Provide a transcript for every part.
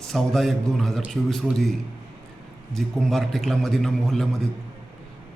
चौदा एक दोन हजार चोवीस रोजी जी कुंभार टेकला मदिना मोहल्ल्यामध्ये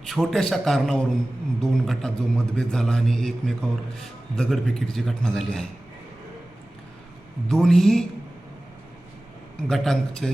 छोट्याशा कारणावरून दोन गटात जो मतभेद झाला आणि एकमेकावर दगडफेकीची घटना झाली आहे. दोन्ही गटांचे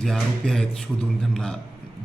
जे आरोपी आहेत शोधून त्यांना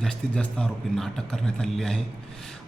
जास्तीत जास्त आरोपींना अटक करण्यात आलेली आहे.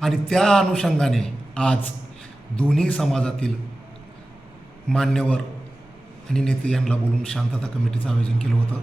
आणि त्या अनुषंगाने आज दोन्ही समाजातील मान्यवर आणि नेते यांना बोलून शांतता कमिटीचं आयोजन केलं होतं.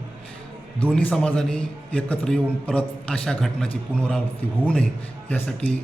दोन्ही समाजाने एकत्र येऊन परत अशा घटनाची पुनरावृत्ती होऊ नये यासाठी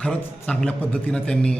खरंच चांगल्या पद्धतीनं त्यांनी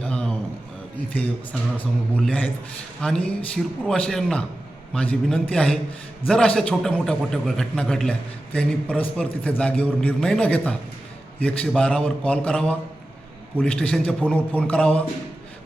इथे सगळ्यासमोर बोलले आहेत. आणि शिरपूरवासियांना माझी विनंती आहे जर अशा छोट्या मोठ्या मोठ्या घटना घडल्या त्यांनी परस्पर तिथे जागेवर निर्णय न घेता एकशे बारावर कॉल करावा पोलीस स्टेशनच्या फोनवर फोन करावा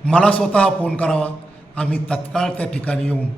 मला स्वतः फोन करावा आम्ही तत्काळ त्या ठिकाणी येऊन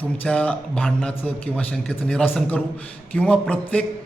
तुमच्या भांडणाचं किंवा शंकेचं निरासन करू किंवा प्रत्येक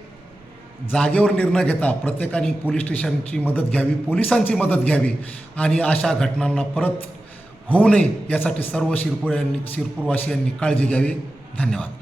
जागेवर निर्णय घेता प्रत्येकाने पोलीस स्टेशनची मदत घ्यावी पोलिसांची मदत घ्यावी आणि अशा घटनांना परत होऊ नये यासाठी सर्व शिरपूर यांनी शिरपूरवासियांनी काळजी घ्यावी. धन्यवाद.